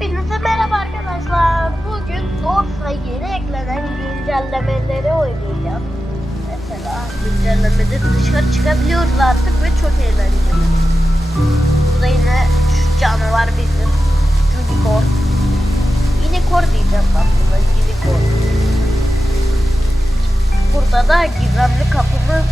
Hepinize merhaba arkadaşlar. Bugün Dorsa yeni eklenen güncellemeleri oynayacağız. Mesela güncellemede dışarı çıkabiliyoruz artık ve çok eğlenceli. Burada yine şu canavar bizim. Unicorn. Unicorn diyeceğim aslında. Unicorn. Burada da gizemli kapımız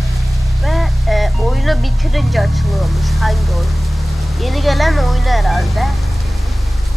ve e, oyunu bitirince açılıyormuş. Hangi oyun? Yeni gelen oyunu herhalde.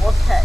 Otel.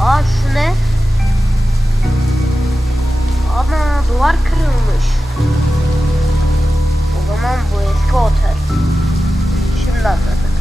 Aa şu ne? Ana duvar kırılmış. O zaman bu eski otel. Şimdi anladık.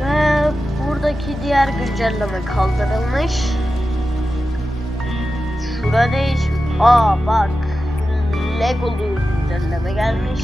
Ve buradaki diğer güncelleme kaldırılmış. Şurada ne iş? Aa bak. Lego güncelleme gelmiş.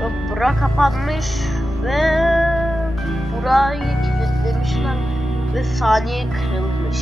Ve bura kapanmış ve burayı kilitlemişler ve saniye kırılmış.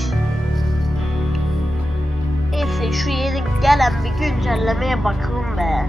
Neyse şu yeni gelen bir güncellemeye bakalım be.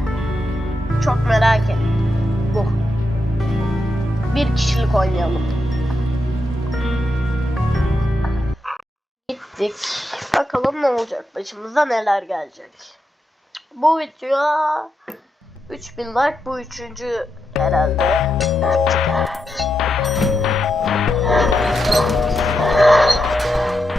Çok merak ettim. Bu. Bir kişilik oynayalım. Gittik. Bakalım ne olacak başımıza neler gelecek. Bu videoya 3000 like bu üçüncü herhalde.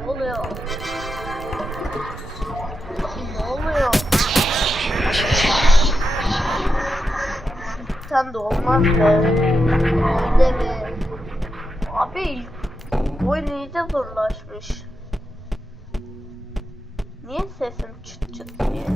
Ne oluyor? Ne oluyor? Sen de olmaz be. Mi? Abi oyun iyice zorlaşmış. Niye sesim çıt çıt diye?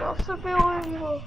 Nasıl bir oyun bu?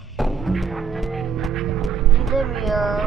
Mi ya?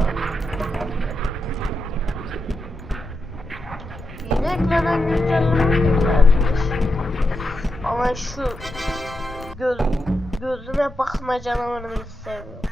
Yine eklenen güncelleme güzelmiş. Ama şu göz, gözüme bakma canavarını hiç sevmiyorum.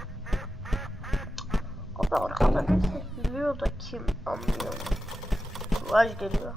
Abi arkada bir ses geliyor da kim anlıyor. Raj geliyor.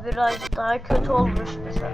Abi Raj daha kötü olmuş mesela.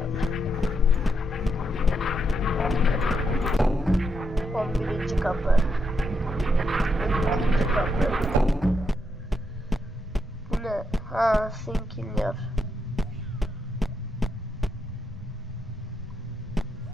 11. kapı. 12. kapı. Bu ne? Ha, sinkin yer.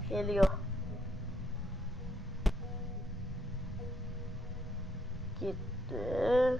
Geliyor. Gitti.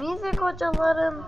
Müzik hocalarım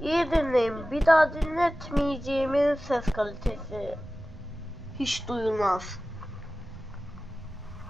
iyi dinleyin. Bir daha dinletmeyeceğimin ses kalitesi hiç duyulmaz.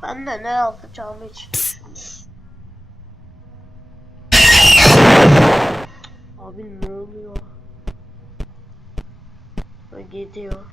Ben de ne yapacağımı hiç düşünmüyorum. Abi ne oluyor? Ha, Gidiyor.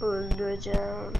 Öldüreceğim.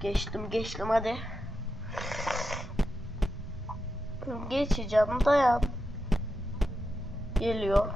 Geçtim geçtim hadi. Geçeceğim dayan. Geliyor.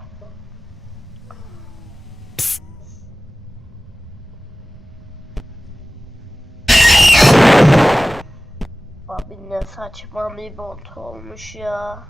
Abi ne saçma bir bot olmuş ya.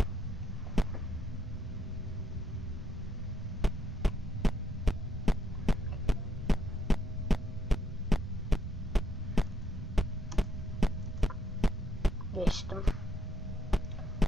Geçtim.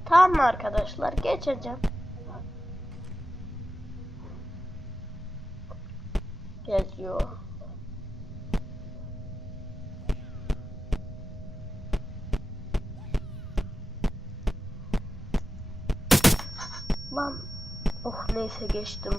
Tamam arkadaşlar? Geçeceğim. Geziyor. Lan. Oh neyse geçtim.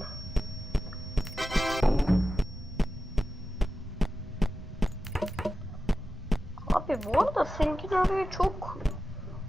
Abi bu arada seninkin oraya çok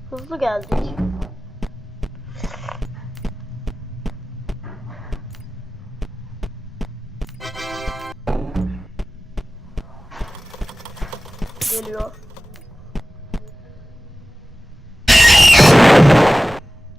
hızlı geldik. Geliyor.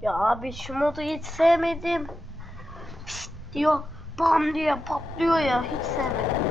Ya abi şu modu hiç sevmedim. Pişt diyor. Bam diye patlıyor ya hiç sevmedim.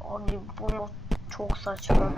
Abi bu mod çok saçma.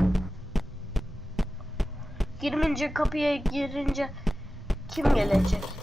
20. kapıya girince kim gelecek?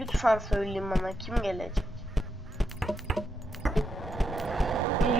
Lütfen söyleyin bana kim gelecek?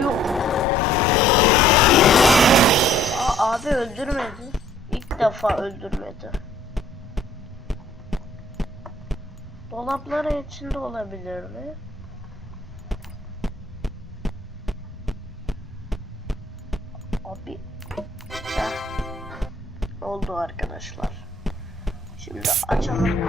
Yok. Aa, abi öldürmedi. İlk defa öldürmedi. Dolapların içinde olabilir mi? Abi. Heh. Oldu arkadaşlar. Şimdi açalım.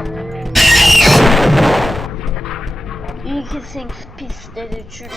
İyi ki pis dedi çünkü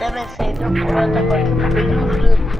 demeseydim orada bakıp ölürdüm.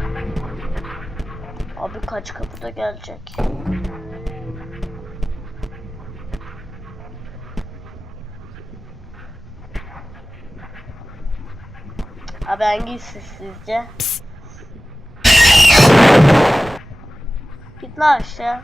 Abi kaç kapıda gelecek? Abi hangisi sizce? Git lan aşağı.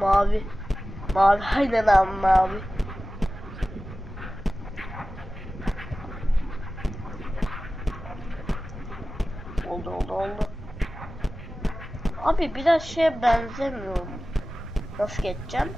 Mavi. Mavi aynen abi. Oldu oldu oldu. Abi biraz şeye benzemiyor mu? Nasıl geçeceğim?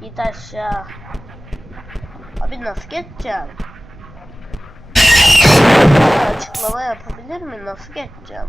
Git aşağı. Abi nasıl geçeceğim? Açıklama yapabilir mi? Nasıl geçeceğim?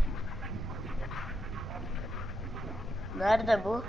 Nerede bu?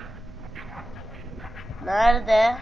Nerede?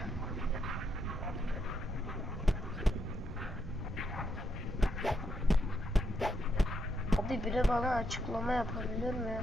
Abi biri bana açıklama yapabilir mi?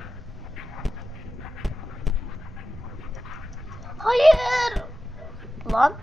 Hayır! Lan!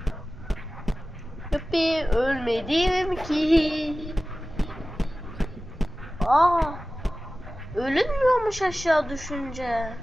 Yuppi ölmedim ki. Aa! Ölünmüyormuş aşağı düşünce.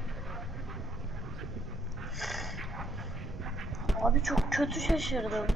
Abi çok kötü şaşırdım.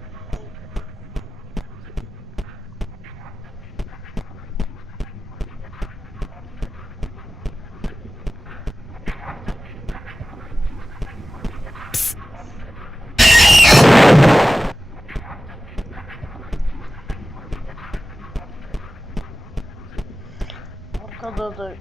Arkada da.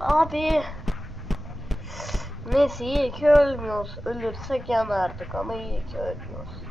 Abi. Neyse iyi ki ölmüyoruz. Ölürsek yanardık ama iyi ki ölmüyoruz.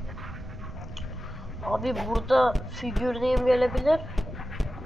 Abi burada figür neyim gelebilir.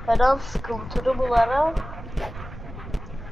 Her an sıkıntılı bulara.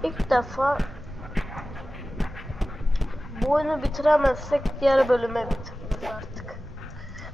İlk defa bu oyunu bitiremezsek diğer bölüme bitiririz artık.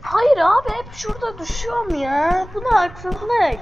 Hayır abi hep şurada düşüyorum ya. Bu ne haksızlık.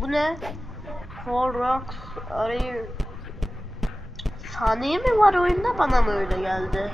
Bu ne? Rocks arayı Saniye mi var oyunda bana mı öyle geldi?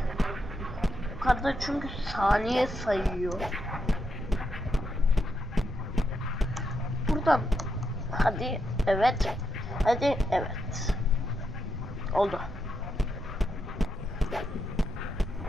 Yukarıda çünkü saniye sayıyor. Buradan hadi evet hadi evet oldu.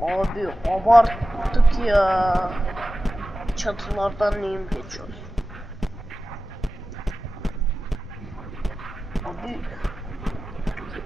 Abi abarttık ya. Çatılardan neyim geçiyoruz? Abi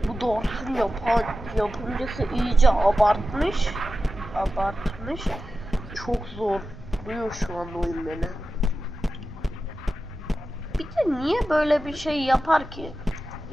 bu doğrusun yapan yapımcısı iyice abartmış. Abartmış. Çok zor duyuyor şu an oyun beni. Bir de niye böyle bir şey yapar ki?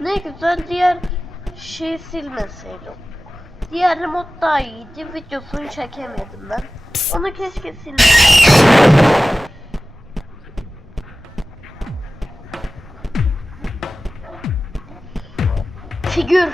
Ne güzel diğer şeyi silmeseydim. Diğer mod daha iyiydi. Videosunu çekemedim ben. Onu keşke silmeseydim. Figür.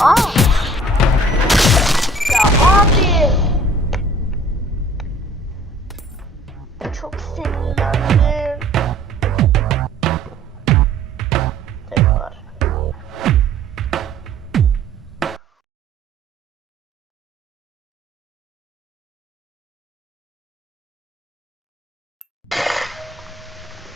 Aa.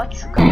Aç şu kapıyı.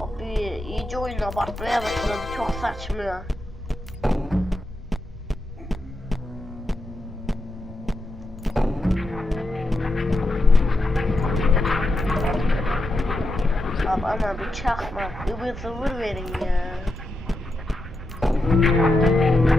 Abi iyice oyun abartmaya başladı. Çok saçma ya. Abi ama bıçak mı? Ivır zıvır verin ya.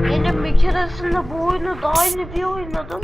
Benim bir keresinde bu oyunu da aynı bir oynadım.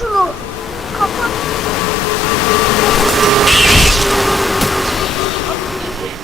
Şunu. Kapat.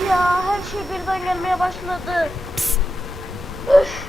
Ya her şey birden gelmeye başladı. Üf.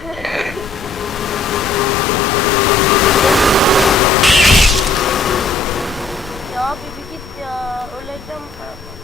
ya abi bir git ya. Öleceğim zaten.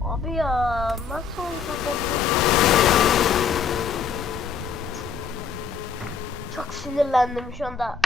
Abi ya nasıl oldu da bu? Sinirlendim şu anda.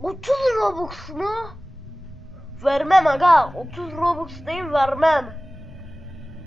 30 Robux mu? Vermem aga. 30 Robux değil vermem.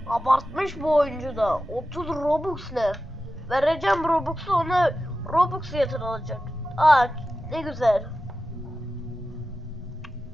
Abartmış bu oyuncu da. 30 Robux ne? Vereceğim Robux'u ona Robux yatırılacak. Aa ne güzel.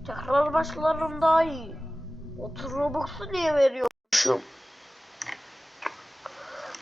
Tekrar başlarım daha iyi. 30 Robux'u niye veriyormuşum?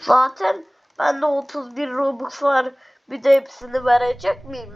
Zaten bende 31 Robux var. Bir de hepsini verecek miyim?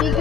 Bir.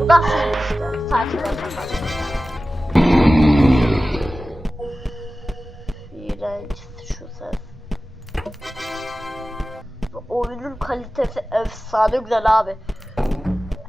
Bu da film işte. Sakin İğrenç şu ses. Oyunun kalitesi efsane güzel abi.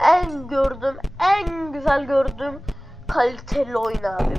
En gördüm, en güzel gördüğüm kaliteli oyun abi.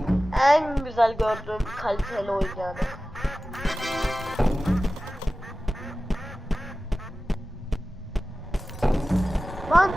En güzel gördüğüm kaliteli oyun yani. Lan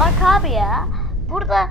bak abi ya. Burada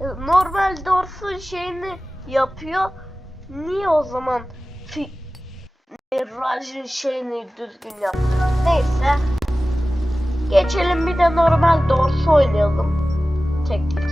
e, normal dorsun şeyini yapıyor. Niye o zaman fi e, Raj'ın şeyini düzgün yaptı? Neyse. Geçelim bir de normal dorsu oynayalım. Teknik.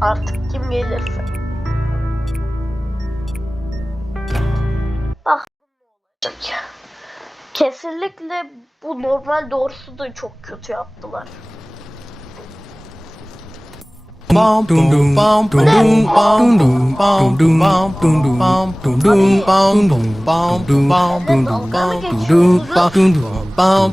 Artık kim gelirse. Bak olacak ya. Kesinlikle bu normal doğrusu da çok kötü yaptılar.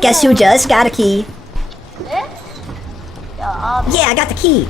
Guess who just got a key? Yeah, I got the key.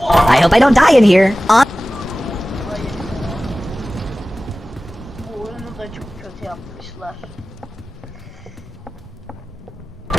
I hope I don't die in here. On yapmışlar.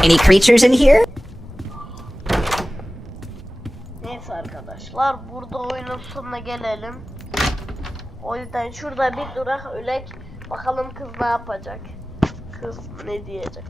any creatures in here? Neyse arkadaşlar burada oyunun sonuna gelelim. O yüzden şurada bir durak ölek. Bakalım kız ne yapacak. Kız ne diyecek.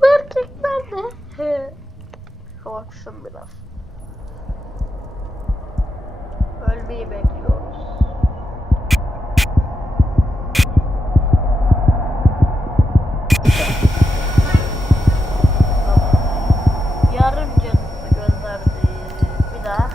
Bu erkekler ne? He. Korksun biraz. Ölmeyi bekliyoruz. Yarım canlısı gönderdi. Bir daha.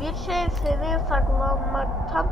Bir şey seni saklanmaktan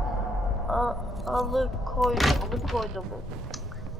alıkoydu. Alıkoydu mu?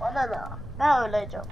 Bana ne? Ben öleceğim.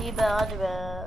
İyi be hadi be.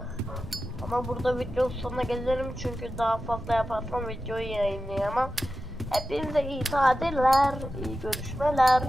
Ama burada videonun sonuna gelirim çünkü daha fazla yaparsam videoyu yayınlayamam. Hepinize iyi tatiller, iyi görüşmeler.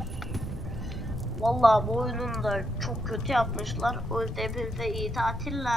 Vallahi bu oyunun da çok kötü yapmışlar. O yüzden hepinize iyi tatiller.